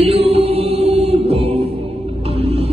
любов,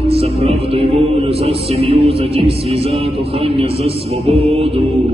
за правду і волю, за сім'ю, за дім свій, за кохання, за свободу.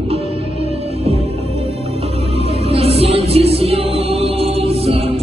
На сонці сльоза,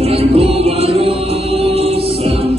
ранкова роса,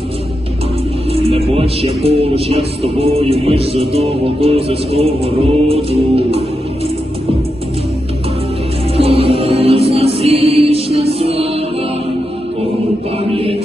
не плач я поруч, я з тобою, ми ж з одного козацького роду.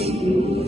you.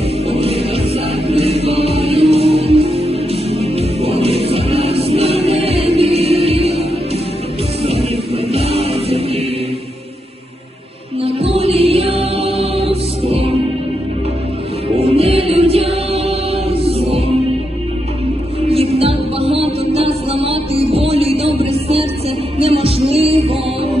зламати волю й добре серце неможливо.